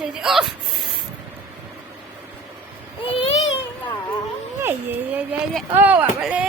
যে ও বাবা রে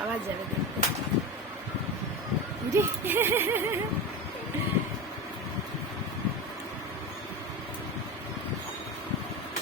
আবার যাবে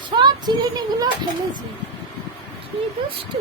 সব চিড়িগুলো ফেলেছি কি দুষ্টু।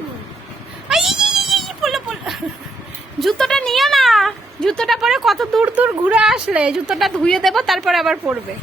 জুতোটা পরে কত দূর দূর ঘুরে আসলে জুতোটা ধুয়ে দেবো তারপর আবার পরবে।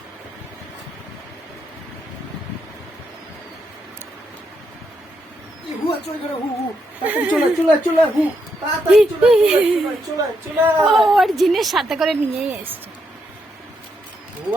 ওর জিনিস সাথে করে নিয়েই এসছে।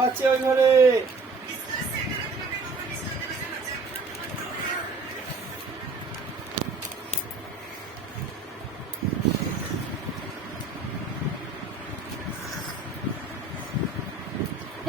আছে ওই ঘরে।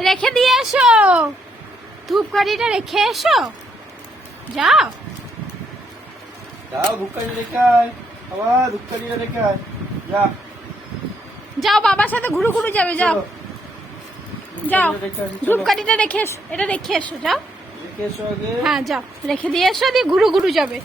রেখে দিয়ে এসো। ধূপকাঠিটা রেখে এসো। যাও। যাও বাবার সাথে ঘুরু ঘুরু যাবে যাও। যাও। ধূপকাঠিটা রেখে এসো। এটা রেখে এসো যাও। এসো হ্যাঁ যাও। রেখে দিয়ে এসো দিয়ে ঘুরু ঘুরু যাবে।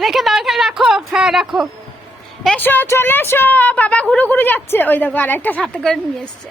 রেখে দাও এখানে রাখো। হ্যাঁ রাখো। এসো, চলে এসো। বাবা ঘুরু ঘুরু যাচ্ছে। ওই দেখো, আর একটা সাথে করে নিয়ে এসছে।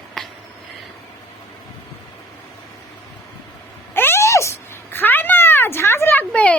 খায় না ঝাঁঝ লাগবে।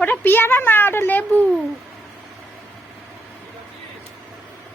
ওটা পিয়ারা না, ওটা লেবু।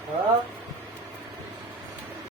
자.